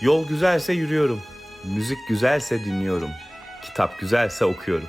Yol güzelse yürüyorum. Müzik güzelse dinliyorum. Kitap güzelse okuyorum.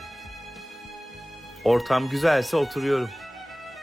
Ortam güzelse oturuyorum.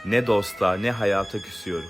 Ne dosta ne hayata küsüyorum.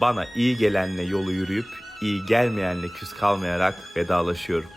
Bana iyi gelenle yolu yürüyüp iyi gelmeyenle küs kalmayarak vedalaşıyorum.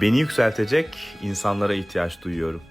Beni yükseltecek insanlara ihtiyaç duyuyorum.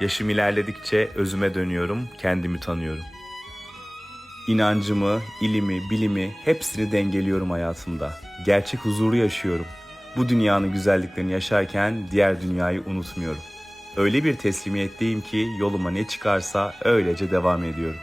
Yaşım ilerledikçe özüme dönüyorum, kendimi tanıyorum. İnancımı, ilimi, bilimi hepsini dengeliyorum hayatımda. Gerçek huzuru yaşıyorum. Bu dünyanın güzelliklerini yaşarken diğer dünyayı unutmuyorum. Öyle bir teslimiyetteyim ki yoluma ne çıkarsa öylece devam ediyorum.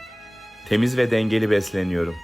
Temiz ve dengeli besleniyorum.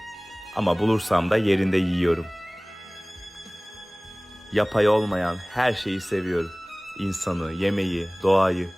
Ama bulursam da yerinde yiyorum. Yapay olmayan her şeyi seviyorum. İnsanı, yemeği, doğayı,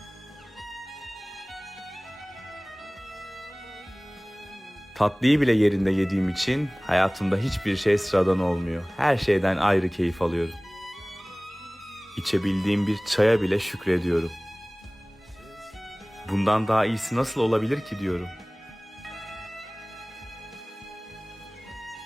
Tatlıyı bile yerinde yediğim için hayatımda hiçbir şey sıradan olmuyor. Her şeyden ayrı keyif alıyorum. İçebildiğim bir çaya bile şükrediyorum. Bundan daha iyisi nasıl olabilir ki diyorum.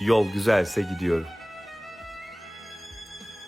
Yol güzelse gidiyorum.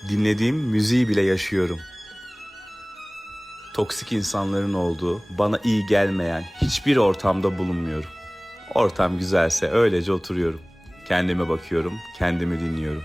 Dinlediğim müziği bile yaşıyorum. Toksik insanların olduğu, bana iyi gelmeyen hiçbir ortamda bulunmuyorum. Ortam güzelse öylece oturuyorum. Kendime bakıyorum, kendimi dinliyorum.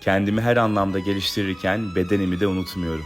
Kendimi her anlamda geliştirirken bedenimi de unutmuyorum.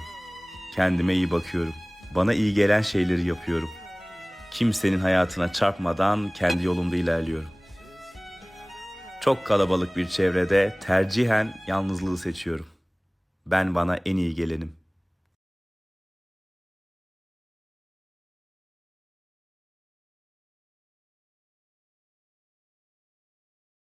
Kendime iyi bakıyorum. Bana iyi gelen şeyleri yapıyorum. Kimsenin hayatına çarpmadan kendi yolumda ilerliyorum. Çok kalabalık bir çevrede tercihen yalnızlığı seçiyorum. Ben bana en iyi gelenim.